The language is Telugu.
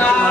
하나